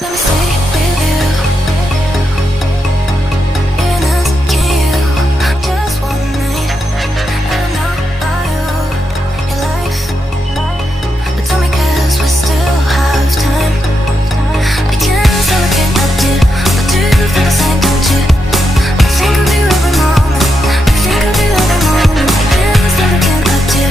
Let me stay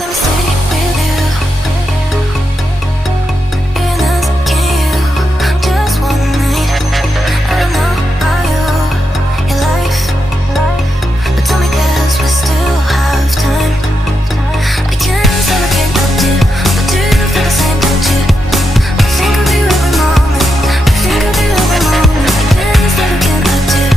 Let me see.